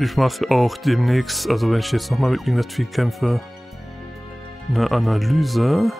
Ich mache auch demnächst, also wenn ich jetzt nochmal gegen das Vieh kämpfe, eine Analyse.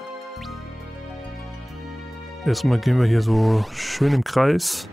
Erstmal gehen wir hier so schön im Kreis.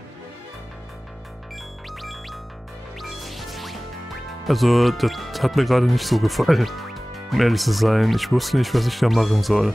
Also, das hat mir gerade nicht so gefallen, um ehrlich zu sein. Ich wusste nicht, was ich da machen soll.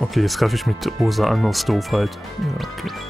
Okay, jetzt greife ich mit Rosa an aus Doofheit. Ja, okay.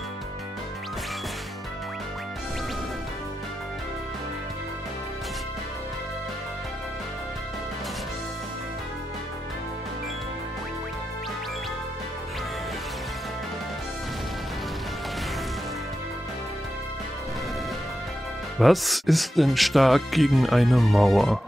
Was ist denn stark gegen eine Mauer?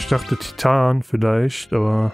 Ich dachte Titan vielleicht, aber...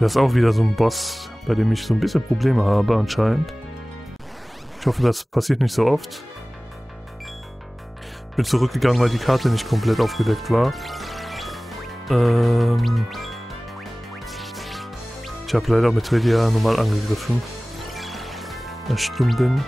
Das ist auch wieder so ein Boss, bei dem ich so ein bisschen Probleme habe anscheinend. Ich hoffe, das passiert nicht so oft. Bin zurückgegangen, weil die Karte nicht komplett aufgedeckt war. Ähm... Ich habe leider mit Redia normal angegriffen. Da stumm bin.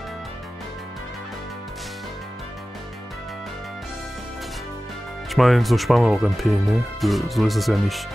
Ich meine, so sparen wir auch MP, ne? So, so ist es ja nicht.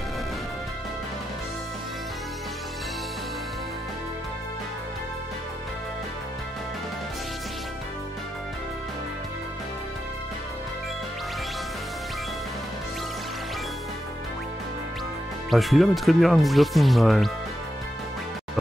Habe ich wieder mit Redia angegriffen? Nein.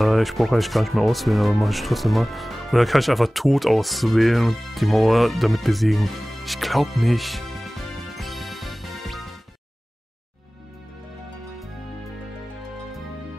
Äh, ich brauche eigentlich gar nicht mehr auswählen, aber mache ich trotzdem mal. Oder kann ich einfach tot auswählen und die Mauer damit besiegen? Ich glaube nicht.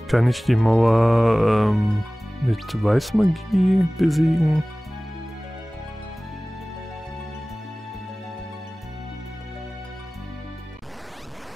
Kann ich die Mauer ähm, mit Weißmagie besiegen?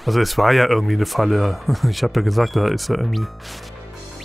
Also es war ja irgendwie eine Falle. Ich habe ja gesagt, da ist ja irgendwie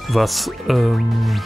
was, ähm...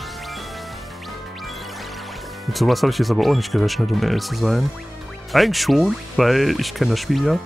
Mit sowas habe ich jetzt aber auch nicht gerechnet, um ehrlich zu sein. Eigentlich schon, weil ich kenne das Spiel ja.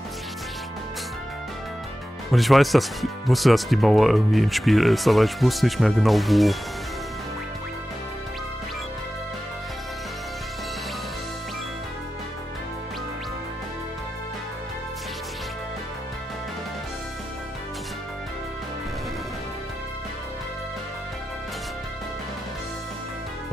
Und ich weiß, dass wusste, dass die Mauer irgendwie im Spiel ist, aber ich wusste nicht mehr genau wo.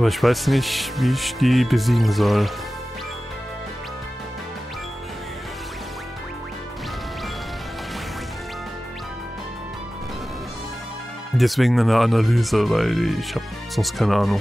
Aber ich weiß nicht, wie ich die besiegen soll. Deswegen eine Analyse, weil ich habe sonst keine Ahnung.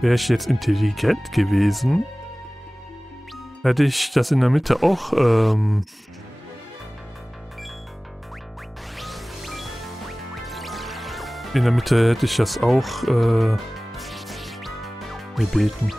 Wäre ich jetzt intelligent gewesen, hätte ich das in der Mitte auch ähm, In der Mitte hätte ich das auch, äh... Wir beten.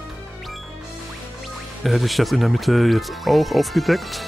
Hätte ich das in der Mitte jetzt auch aufgedeckt.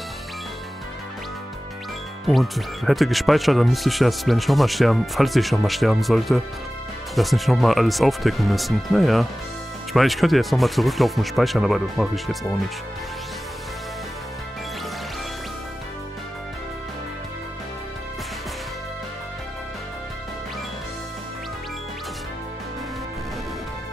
Und hätte gespeichert, dann müsste ich das, wenn ich nochmal sterben, falls ich nochmal sterben sollte, das nicht nochmal alles aufdecken müssen. Naja. Ich meine, ich könnte jetzt nochmal zurücklaufen und speichern, aber das mache ich jetzt auch nicht.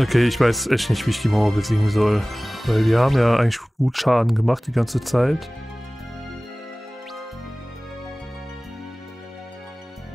Okay, ich weiß echt nicht, wie ich die Mauer besiegen soll. Weil wir haben ja eigentlich gut Schaden gemacht die ganze Zeit.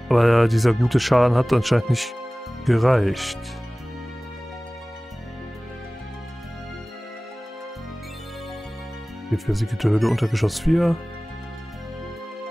Aber dieser gute Schaden hat anscheinend nicht gereicht. Die versiegelte Höhle Untergeschoss 4.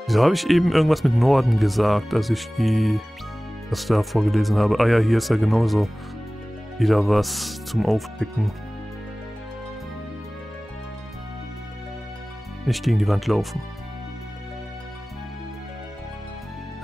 Wieso habe ich eben irgendwas mit Norden gesagt, als ich die das da vorgelesen habe? Ah ja, hier ist ja genauso wieder was zum Aufdecken. Nicht gegen die Wand laufen.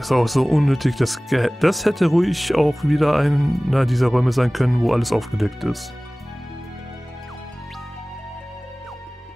Ist auch so unnötig. Das, das hätte ruhig auch wieder einer dieser Räume sein können, wo alles aufgedeckt ist.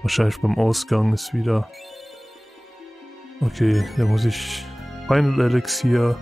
Wahrscheinlich beim Ausgang ist wieder... Okay, da muss ich Final Elixier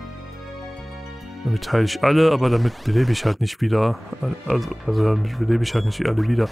damit heile ich alle, aber damit belebe ich halt nicht wieder. Also, also damit belebe ich halt nicht alle wieder.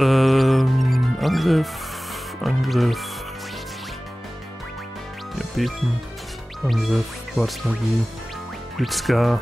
Ähm, Angriff, Angriff. Ja, beten. Angriff, Quarzmagie, Blitzgar.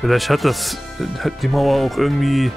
Vielleicht hat das hat die Mauer auch irgendwie,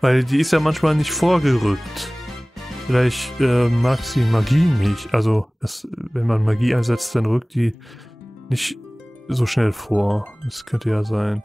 weil die ist ja manchmal nicht vorgerückt. Vielleicht äh, mag sie Magie nicht. Also es, wenn man Magie einsetzt, dann rückt die nicht so schnell vor. Das könnte ja sein.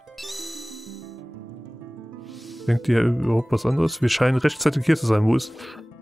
Denkt ihr überhaupt was anderes? Wir scheinen rechtzeitig hier zu sein. Wo ist,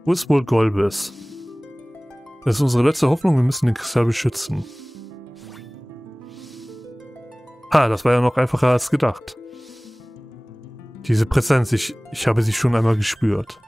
wo ist wohl Golbes? Das ist unsere letzte Hoffnung. Wir müssen den Kristall beschützen. Ha, das war ja noch einfacher als gedacht. Diese Präsenz, ich, ich habe sie schon einmal gespürt.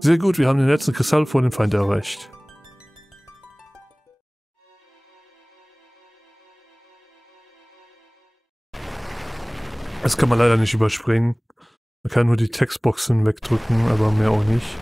Sehr gut, wir haben den letzten Kristall vor dem Feind erreicht. Das kann man leider nicht überspringen. Man kann nur die Textboxen wegdrücken, aber mehr auch nicht.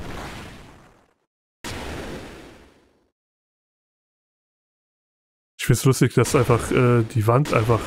Finde es lustig, dass einfach äh, die Wand einfach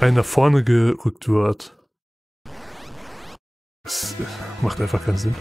ein nach vorne gerückt wird. Das macht einfach keinen Sinn.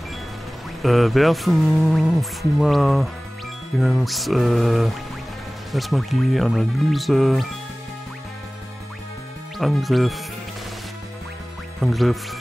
Äh, werfen, Fuma, Dingens, äh, Magie, Analyse, Angriff, Angriff,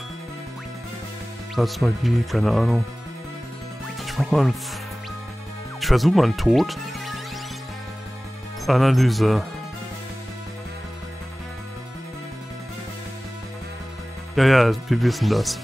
Magie, keine Ahnung. Ich mach mal einen, ich versuche mal einen Tod. Analyse. Ja, ja, wir wissen das.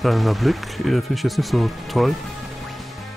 Kleiner Blick, finde ich jetzt nicht so toll.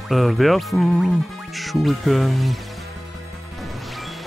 Äh, werfen, Schuriken.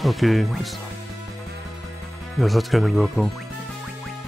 Okay, das hat keine Wirkung.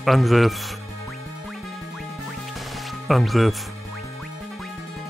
Angriff. Angriff.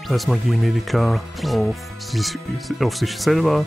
Als Magie Medica auf, sich, auf sich selber.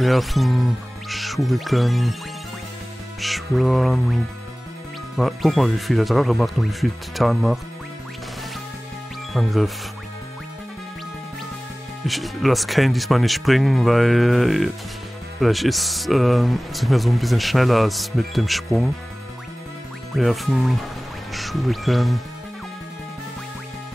Werfen. Schuriken. Schwören. Mal, guck mal, wie viel der Drache macht und wie viel Titan macht. Angriff. Ich lasse Kane diesmal nicht springen, weil vielleicht ist äh, nicht mehr so ein bisschen schneller als mit dem Sprung. Werfen. Schuriken.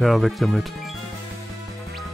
Ja, weg damit.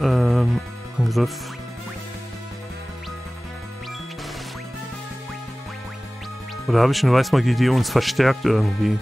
Ähm, Angriff. Oder habe ich eine Weißmagie, die uns verstärkt irgendwie?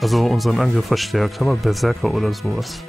Also unseren Angriff verstärkt. Haben wir Berserker oder sowas?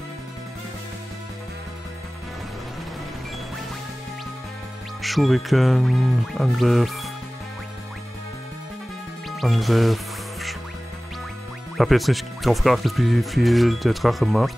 Schuriken, Angriff. Angriff. Ich habe jetzt nicht drauf geachtet, wie viel der Drache macht.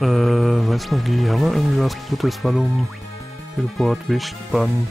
Äh, Weißmagie, haben wir irgendwie was Gutes? Volumen, Teleport, Wicht, Bann.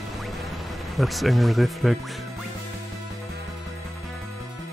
Erzengel, Reflex.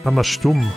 Hammer stumm.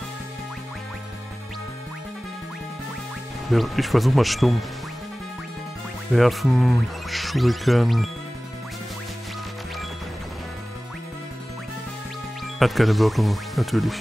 Ich versuch mal stumm. Werfen, Schuriken. Hat keine Wirkung, natürlich.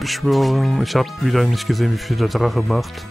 Beschwörung. Ich habe wieder nicht gesehen, wie viel der Drache macht.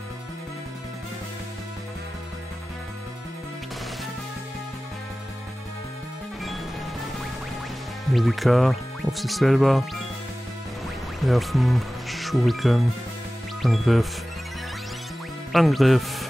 Medika auf sich selber. Werfen, Schuriken, Angriff, Angriff.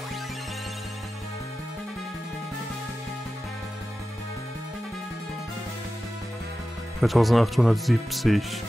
Zweitausendachthundertsiebzig.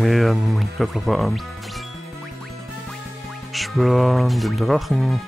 Nee, dann Körper an. Schwören, den Drachen.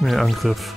Nee, Angriff.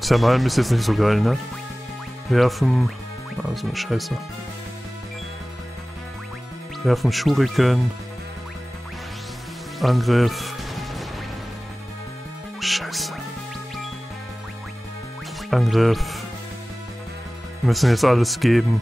Zermalen ist jetzt nicht so geil, ne? Werfen. Ah, so eine Scheiße. Werfen Schuriken. Angriff. Scheiße. Angriff. Wir müssen jetzt alles geben.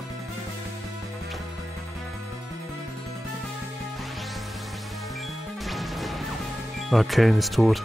Ah, Kane ist tot.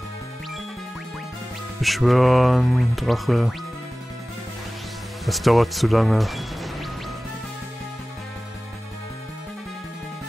Beschwören, Drache. Das dauert zu lange.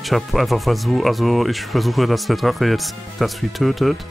Ich habe einfach versucht, also ich versuche, dass der Drache jetzt das Vieh tötet.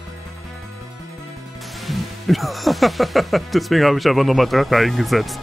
Deswegen habe ich einfach nochmal Drache eingesetzt.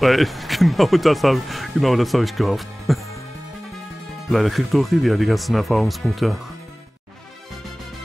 Weil genau das habe genau das ich gehofft. Leider kriegt Ridia die ganzen Erfahrungspunkte.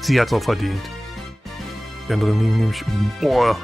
Sie hat es auch verdient. Die anderen liegen nämlich, boah,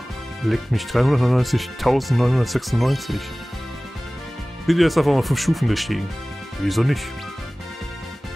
leckt mich 399.996. Ridia ist einfach mal fünf Stufen gestiegen. Wieso nicht?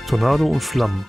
Tornado und Flammen.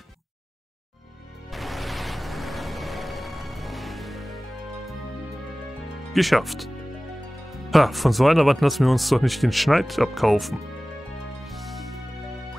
Geschafft. Ha, von so einer Wand lassen wir uns doch nicht den Schneid abkaufen.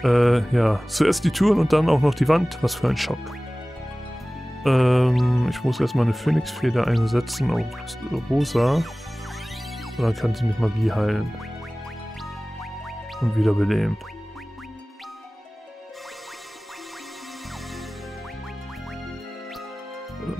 Äh, ja. Zuerst die Türen und dann auch noch die Wand. Was für ein Schock. Ähm, ich muss erstmal eine Phönixfeder einsetzen auf Rosa. Und dann kann sie mit Magie heilen. Und wiederbeleben.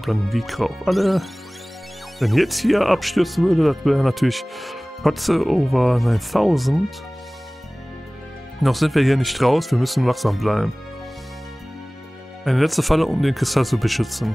Dann Vikra auf alle. Wenn jetzt hier abstürzen würde, das wäre natürlich Kotze over 9000. Noch sind wir hier nicht raus, wir müssen wachsam bleiben. Eine letzte Falle, um den Kristall zu beschützen.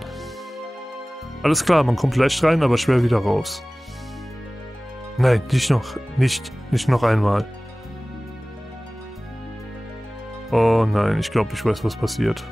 Alles klar, man kommt leicht rein, aber schwer wieder raus. Nein, nicht noch, nicht, nicht noch einmal. Oh nein, ich glaube, ich weiß, was passiert.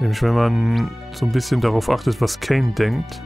Nämlich wenn man so ein bisschen darauf achtet, was Kane denkt,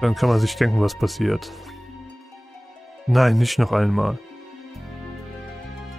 dann kann man sich denken, was passiert. Nein, nicht noch einmal.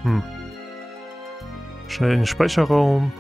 Hm. Schnell in den Speicherraum.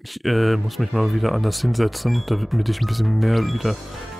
Ich äh, muss mich mal wieder anders hinsetzen, damit ich ein bisschen mehr wieder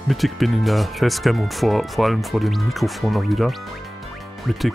mittig bin in der Facecam und vor, vor allem vor dem Mikrofon auch wieder. Mittig.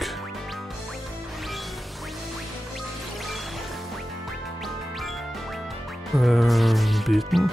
Ähm, beten.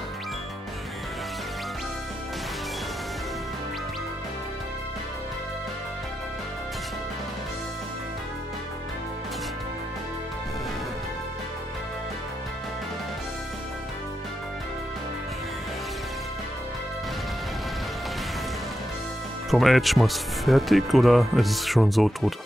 Tom Edge muss fertig oder es ist schon so tot?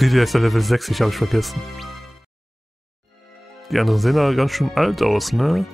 Ridia ist ja Level 6, ich habe ich vergessen. Die anderen sehen da ganz schön alt aus, ne?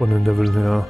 Von den Leveln her.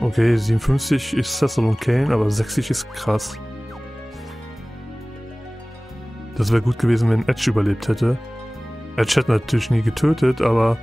Okay, 57 ist Cecil und Kane, aber 60 ist krass. Das wäre gut gewesen, wenn Edge überlebt hätte. Edge hätte natürlich nie getötet, aber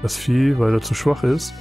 das Vieh, weil er zu schwach ist.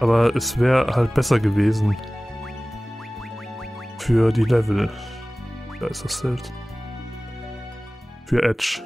Aber es wäre halt besser gewesen. Für die Level. Da ist das Zelt. Für Edge.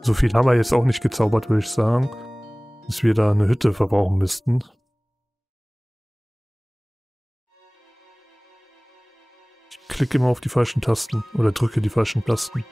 So viel haben wir jetzt auch nicht gezaubert, würde ich sagen. Dass wir da eine Hütte verbrauchen müssten. Ich klicke immer auf die falschen Tasten. Oder drücke die falschen Tasten.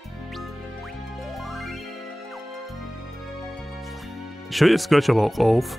Ich höre jetzt gleich aber auch auf.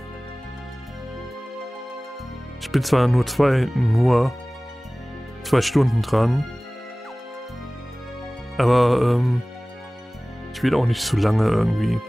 Ich bin zwar nur zwei, nur zwei Stunden dran. Aber ähm, ich will auch nicht zu lange irgendwie.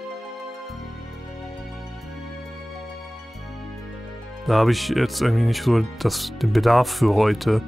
Da habe ich jetzt irgendwie nicht so das, den Bedarf für heute,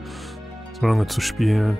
so lange zu spielen.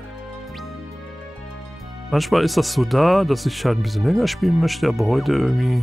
Manchmal ist das so da, dass ich halt ein bisschen länger spielen möchte, aber heute irgendwie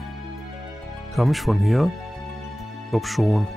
kam ich von hier. Ich glaube schon.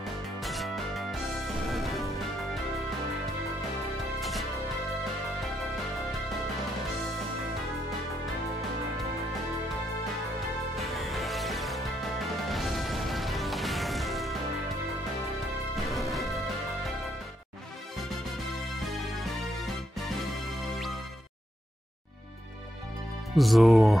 So.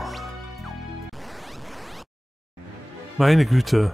Meine Güte.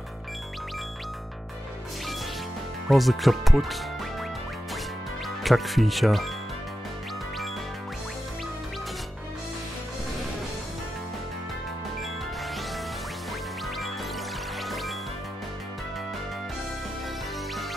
Hause kaputt. Kackviecher.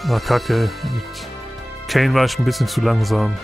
Ah, kacke. Mit Kane war ich ein bisschen zu langsam.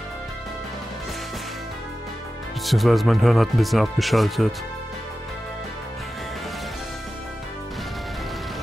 Beziehungsweise mein Hirn hat ein bisschen abgeschaltet.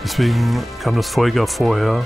Deswegen kam das Folger vorher.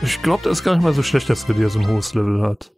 Ich glaube, das ist gar nicht mal so schlecht, dass Redier so ein hohes Level hat.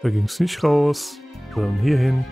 Da ging es nicht raus, sondern hier hin.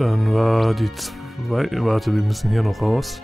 Dann war die zweite... Warte, wir müssen hier noch raus.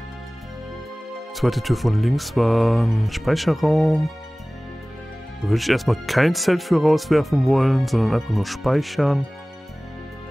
Zweite Tür von links war ein Speicherraum. Da würde ich erstmal kein Zelt für rauswerfen wollen, sondern einfach nur speichern.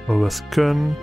Aber was können...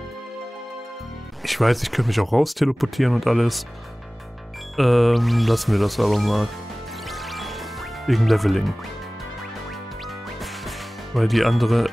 Ich weiß, ich könnte mich auch raus teleportieren und alles. Ähm, lassen wir das aber mal. Wegen Leveling. Weil die andere...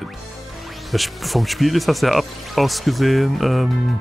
vom Spiel ist das ja ab ausgesehen, ähm...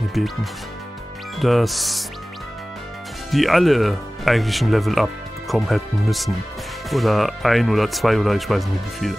Nee, beten. Dass die alle eigentlich ein Level up bekommen hätten müssen. Oder ein oder zwei oder ich weiß nicht wie viele.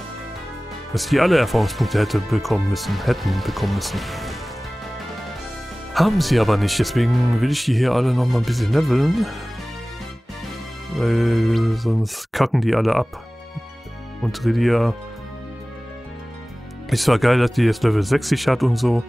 Dass die alle Erfahrungspunkte hätte bekommen müssen, hätten bekommen müssen. Haben sie aber nicht, deswegen will ich die hier alle nochmal ein bisschen leveln. Weil sonst kacken die alle ab. Und Ridia ist zwar geil, dass die jetzt Level 60 hat und so,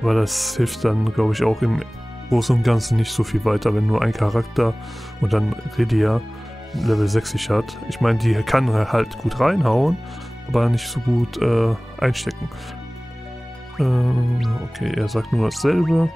aber das hilft dann, glaube ich, auch im Großen und Ganzen nicht so viel weiter, wenn nur ein Charakter und dann Ridia Level 60 hat. Ich meine, die kann halt gut reinhauen, aber nicht so gut äh, einstecken. Ähm, okay, er sagt nur dasselbe.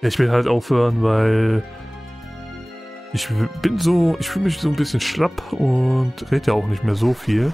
Ich will halt aufhören, weil ich bin so, ich fühle mich so ein bisschen schlapp und rede ja auch nicht mehr so viel.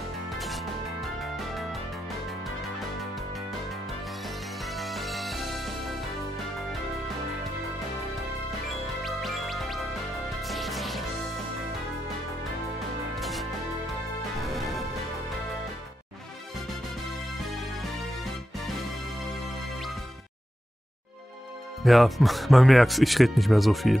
Ja, man merkt ich rede nicht mehr so viel.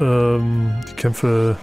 Ähm, die Kämpfe...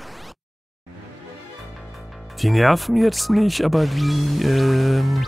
Die nerven jetzt nicht, aber die... Ähm,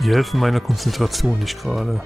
die helfen meiner Konzentration nicht gerade.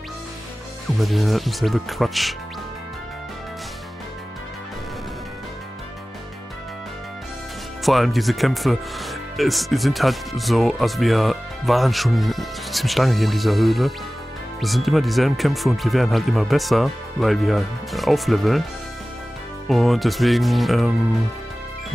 Immer derselbe Quatsch. Vor allem diese Kämpfe, es sind halt so, also wir waren schon ziemlich lange hier in dieser Höhle. Es sind immer dieselben Kämpfe und wir werden halt immer besser, weil wir aufleveln. Und deswegen ähm,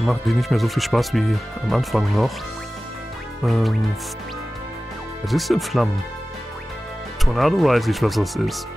machen die nicht mehr so viel Spaß wie am Anfang noch. Ähm, was ist denn Flammen? Tornado weiß ich, was das ist.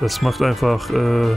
Das macht einfach äh,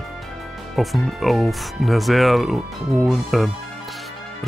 auf, auf einer sehr hohen, äh,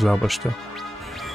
Laberster.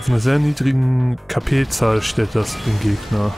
Auf einer sehr niedrigen KP-Zahl stellt das den Gegner.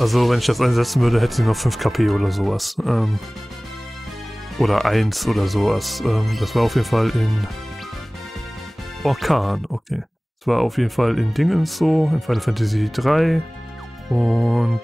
Also wenn ich das einsetzen würde, hätte sie noch 5 KP oder sowas. Ähm, oder 1 oder sowas. Ähm, das war auf jeden Fall in Orkan, okay. Das war auf jeden Fall in Dingens so, in Final Fantasy 3. Und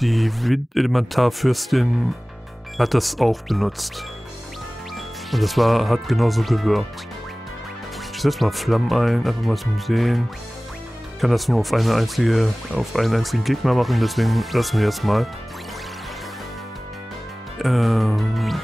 die Elementarfürstin hat das auch benutzt. Und das war, hat genauso gewirkt. Ich setze mal Flammen ein, einfach mal zum Sehen. Ich kann das nur auf eine einzige, auf einen einzigen Gegner machen, deswegen lassen wir jetzt mal. Ähm,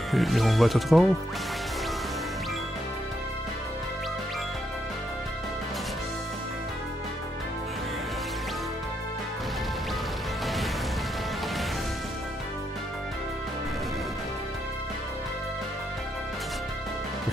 okay, wir machen weiter drauf.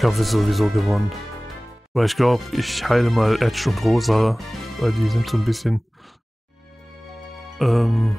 Kampf ist sowieso gewonnen. Weil ich glaube, ich heile mal Edge und Rosa, weil die sind so ein bisschen Ähm,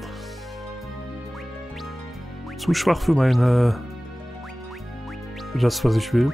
zu schwach für meine... für das, was ich will.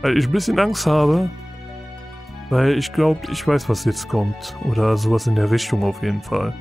Weil ich ein bisschen Angst habe, weil ich glaube, ich weiß, was jetzt kommt. Oder sowas in der Richtung auf jeden Fall.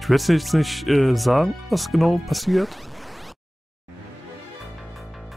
Ich werde jetzt nicht äh, sagen, was genau passiert.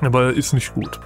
Aber ist nicht gut.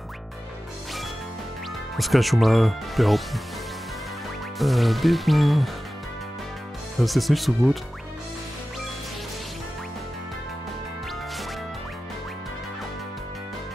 Das kann ich schon mal behaupten. Äh, beten. Das ist jetzt nicht so gut.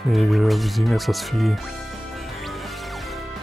Ne, wir besiegen jetzt das Vieh.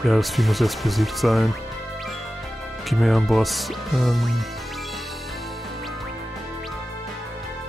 Ja, das Vieh muss jetzt besiegt sein. Chimären-Boss. Ähm,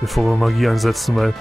bevor wir Magie einsetzen, weil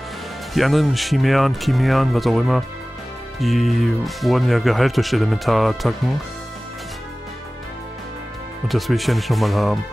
die anderen Chimären, Chimären, was auch immer, die wurden ja geheilt durch Elementarattacken. Und das will ich ja nicht nochmal haben.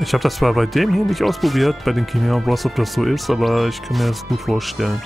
Ich habe das zwar bei dem hier nicht ausprobiert, bei den Chimera Bros, ob das so ist, aber ich kann mir das gut vorstellen.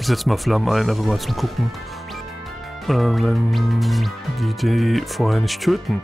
Ich setze mal Flammen ein, einfach mal zum Gucken. Äh, wenn die die vorher nicht töten.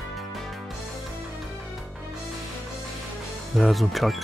Ja, so ein Kack.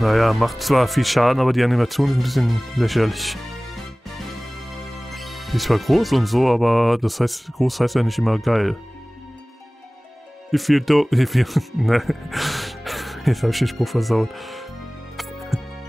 Naja, macht zwar viel Schaden, aber die Animation ist ein bisschen lächerlich. Die ist zwar groß und so, aber das heißt, groß heißt ja nicht immer geil. If you do... If you... ne. Jetzt habe ich den Spruch versaut.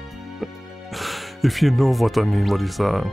If you know what I mean, wollte ich sagen.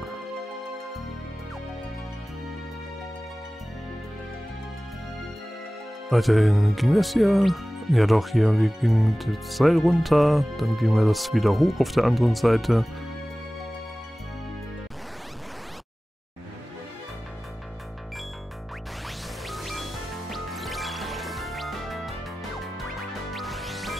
Weiterhin ging das hier. Ja doch, hier, wir gingen das Seil runter, dann gehen wir das wieder hoch auf der anderen Seite.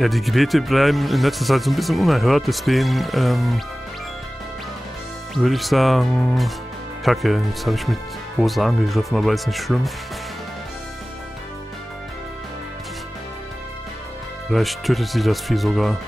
Ja, die Gebete bleiben in letzter Zeit so ein bisschen unerhört, deswegen ähm, würde ich sagen, Kacke, jetzt habe ich mit Rose angegriffen, aber ist nicht schlimm. Vielleicht tötet sie das Vieh sogar.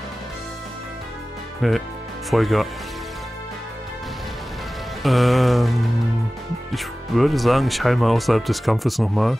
Ne, Folger. Ähm, ich würde sagen, ich heile mal außerhalb des Kampfes nochmal.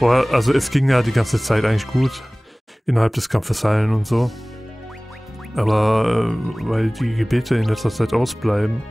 Boah, also es ging ja die ganze Zeit eigentlich gut innerhalb des Kampfes heilen und so. Aber äh, weil die Gebete in letzter Zeit ausbleiben,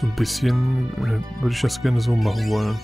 so ein bisschen äh, würde ich das gerne so machen wollen.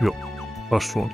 Jo, passt schon.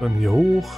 Dann hier hoch.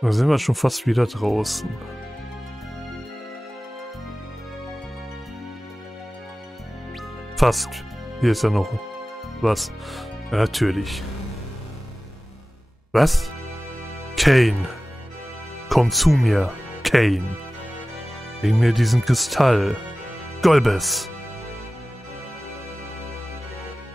Da sind wir schon fast wieder draußen. Fast. Hier ist ja noch was. natürlich. Was? Kane. Komm zu mir, Kane. Bring mir diesen Kristall. Golbes.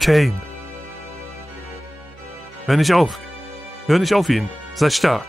Kane. Hör nicht auf. Hör nicht auf ihn. Sei stark.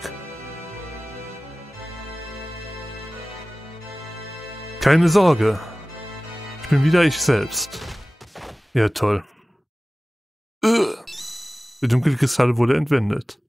Keine Sorge. Ich bin wieder ich selbst. Ja, toll. Der dunkle Kristall wurde entwendet.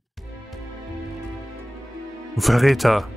Du Verräter!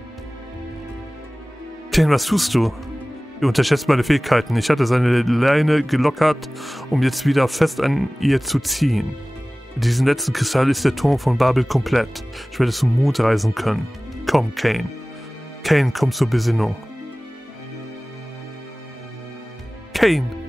Ken, was tust du? Ihr unterschätzt meine Fähigkeiten. Ich hatte seine Leine gelockert, um jetzt wieder fest an ihr zu ziehen. Mit diesem letzten Kristall ist der Turm von Babel komplett. Ich werde zum Mut reisen können. Komm, Kane. Kane, komm zur Besinnung. Kane!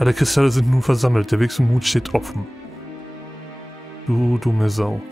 Alle Kristalle sind nun versammelt. Der Weg zum Mut steht offen. Du dumme Sau.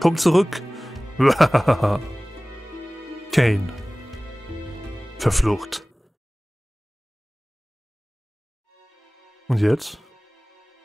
Komm zurück! Kane. Verflucht. Und jetzt?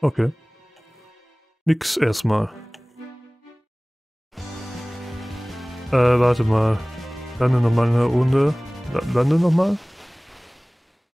Okay. Nix erstmal. Äh, warte mal. Lande nochmal eine Runde. Lande nochmal?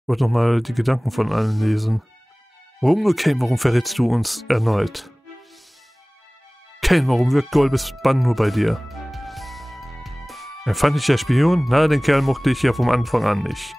Ich wollte nochmal die Gedanken von allen lesen. Warum nur Kane, warum verrätst du uns erneut? Kane, warum wirkt Golbes Bann nur bei dir? Ein feindlicher Spion? Na, den Kerl mochte ich ja vom Anfang an nicht.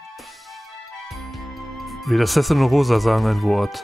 Weder Cecil noch Rosa sagen ein Wort.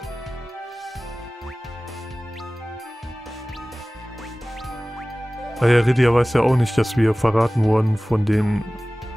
Aya Rydia weiß ja auch nicht, dass wir verraten wurden von denen,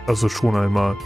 also schon einmal.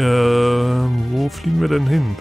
Äh, wo fliegen wir denn hin?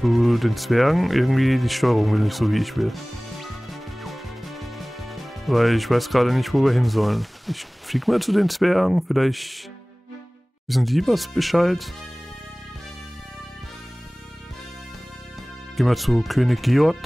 Zu den Zwergen? Irgendwie die Steuerung will nicht so, wie ich will. Weil ich weiß gerade nicht, wo wir hin sollen. Ich flieg mal zu den Zwergen. Vielleicht wissen die was Bescheid. Gehen wir zu König Giot.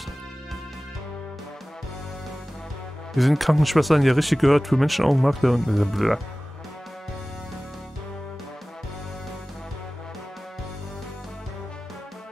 Wir sind Krankenschwestern ja richtig gehört für Menschenaugenmakler und äh, bla.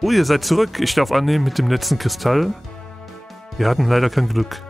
Oh, ihr seid zurück. Ich darf annehmen mit dem letzten Kristall. Wir hatten leider kein Glück.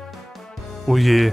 Oh je,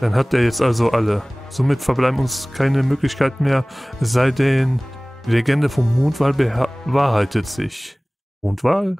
dann hat er jetzt also alle. Somit verbleiben uns keine Möglichkeit mehr, es sei denn, die Legende vom Mondwal bewahrheitet sich. Mondwal?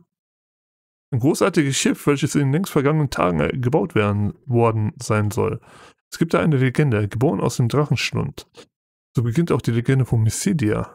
Ein großartiges Schiff, welches in den längst vergangenen Tagen äh, gebaut werden, worden sein soll. Es gibt da eine Legende, geboren aus dem Drachenschlund. So beginnt auch die Legende von Mysidia.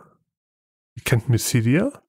Ihr kennt Mysidia?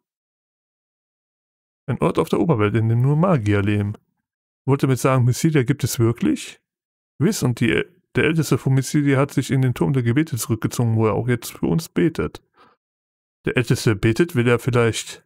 Ein Ort auf der Oberwelt, in dem nur Magier leben. Wollte damit sagen, Mysidia gibt es wirklich? Gewiss, und die, der Älteste von Mysidia hat sich in den Turm der Gebete zurückgezogen, wo er auch jetzt für uns betet. Der Älteste betet, will er vielleicht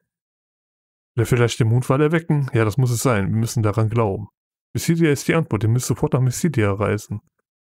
Will er vielleicht den Mondwal erwecken? Ja, das muss es sein. Wir müssen daran glauben. Mysidia ist die Antwort. Ihr müsst sofort nach Mysidia reisen.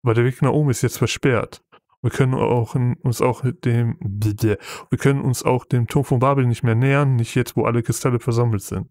Aber der Weg nach oben ist jetzt versperrt. Wir können auch uns auch dem wir können uns auch dem Turm von Babel nicht mehr nähern, nicht jetzt, wo alle Kristalle versammelt sind.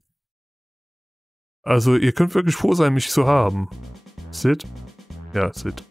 Also, ihr könnt wirklich froh sein, mich zu haben. Sid? Ja, Sid.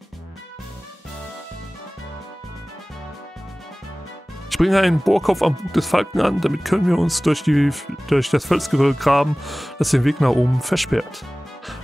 Bringe einen Bohrkopf am Bug des Falken an, damit können wir uns durch, die, durch das Felsgeröll graben, das den Weg nach oben versperrt.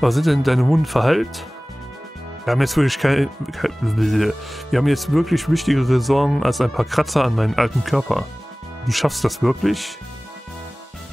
Aber sind denn deine Wunden verheilt? Wir haben jetzt wirklich keine, keine, wir haben jetzt wirklich wichtigere Sorgen als ein paar Kratzer an meinem alten Körper. Du schaffst das wirklich?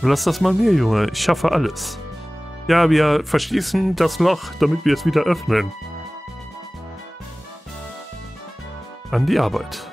Lass das mal mir, Junge. Ich schaffe alles. Ja, wir verschließen das Loch, damit wir es wieder öffnen. An die Arbeit.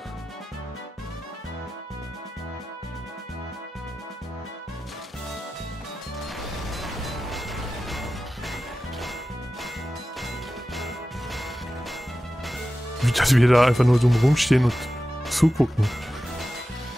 Dass wir da einfach nur dumm rumstehen und zugucken.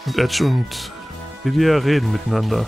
Und Edge und Lydia reden miteinander.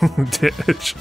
der Edge.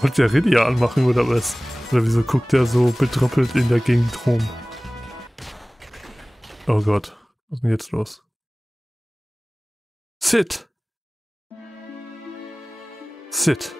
Wollte der Lydia anmachen oder was? Oder wieso guckt der so betröppelt in der Gegend rum? Oh Gott. Was ist denn jetzt los? Sid! Sid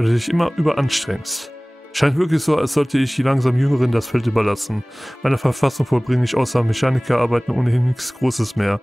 weil du dich immer überanstrengst. Scheint wirklich so, als sollte ich die langsam Jüngeren das Feld überlassen. Meiner Verfassung vollbringe ich außer Mechanikerarbeiten ohnehin nichts Großes mehr.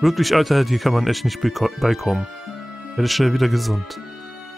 Wirklich, Alter, hier kann man echt nicht beikommen. Werde schnell wieder gesund.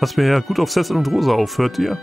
Pass mir ja gut auf Cecil und Rosa auf, hört ihr?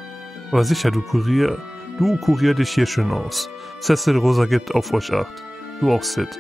Aber sicher, du Kurier, du kurier dich hier schön aus. Cecil Rosa gibt auf euch acht. Du auch, Sid.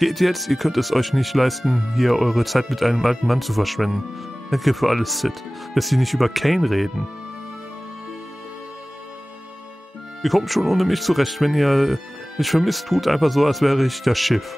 Geht jetzt, ihr könnt es euch nicht leisten, hier eure Zeit mit einem alten Mann zu verschwenden. Danke für alles, Sid. Dass Sie nicht über Kane reden. Ihr kommt schon ohne mich zurecht. Wenn ihr mich vermisst, tut einfach so, als wäre ich das Schiff.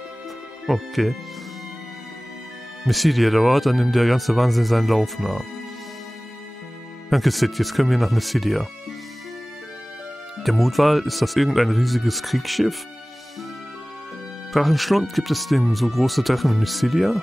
Okay. Messidia dauert, dann nimmt der ganze Wahnsinn seinen Lauf nahm. Danke, Sid. Jetzt können wir nach Messidia. Der Mutwal, ist das irgendein riesiges Kriegsschiff? Drachenschlund, gibt es denn so große Drachen in Messidia?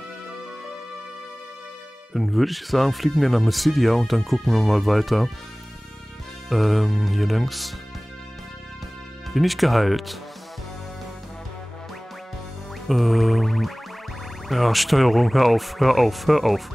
Dann würde ich sagen, fliegen wir nach Messidia und dann gucken wir mal weiter. Ähm, hier links. Bin ich geheilt? Ähm, ja, Steuerung, hör auf, hör auf, hör auf.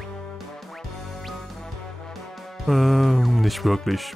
Ähm, nicht wirklich.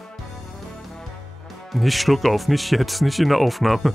Nicht Schluck auf, nicht jetzt, nicht in der Aufnahme.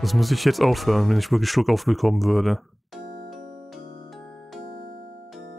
Das muss ich jetzt aufhören, wenn ich wirklich Schluck aufbekommen würde.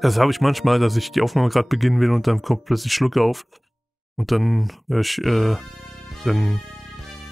Das habe ich manchmal, dass ich die Aufnahme gerade beginnen will und dann kommt plötzlich Schluck auf. Und dann, äh, äh, dann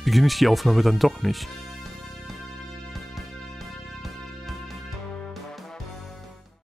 beginne ich die Aufnahme dann doch nicht.